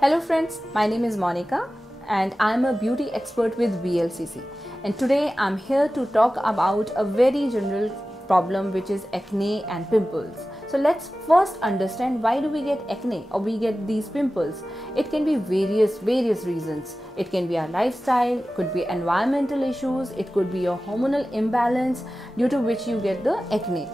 Hello friends, my name is Monica and I'm a beauty expert with VLCC. And today I'm here to talk about a very general problem which is acne and pimples. So let's first understand why do we get acne or we get these pimples. It can be various various reasons. It can be our lifestyle, could be environmental issues, it could be your hormonal imbalance due to which you get the acne.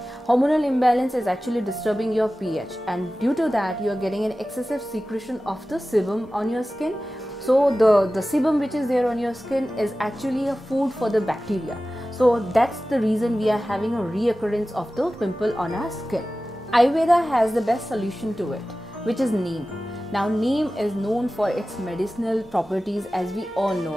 Hormonal imbalance is actually disturbing your pH and due to that you are getting an excessive secretion of the sebum on your skin. So the the sebum which is there on your skin is actually a food for the bacteria. So that's the reason we are having a reoccurrence of the pimple on our skin. Ayurveda has the best solution to it, which is neem. Now, neem is known for its medicinal properties as we all know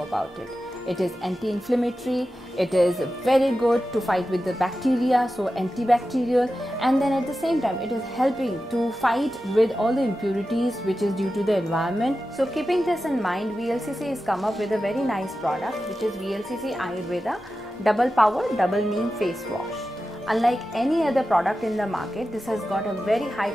about it. It is anti inflammatory, it is very good to fight with the bacteria, so antibacterial, and then at the same time, it is helping to fight with all the impurities which is due to the environment. So, keeping this in mind, VLCC has come up with a very nice product which is VLCC Ayurveda Double Power Double Neem Face Wash. Unlike any other product in the market, this has got a very high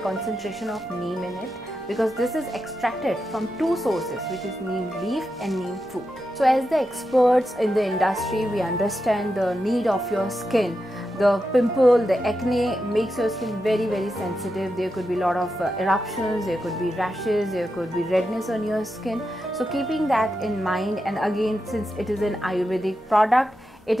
concentration of neem in it because this is extracted from two sources which is neem leaf and neem fruit. So as the experts in the industry, we understand the need of your skin. The pimple, the acne makes your skin very very sensitive. There could be a lot of uh, eruptions, there could be rashes, there could be redness on your skin. So keeping that in mind and again since it is an Ayurvedic product, it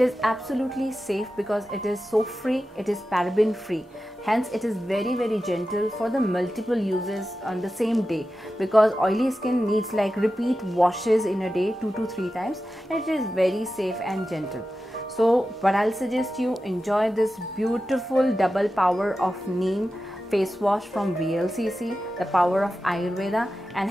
is absolutely safe because it is soap free it is paraben free hence it is very very gentle for the multiple uses on the same day because oily skin needs like repeat washes in a day two to three times and it is very safe and gentle so what i'll suggest you enjoy this beautiful double power of neem face wash from VLCC, the power of Ayurveda, and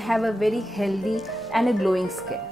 have a very healthy and a glowing skin.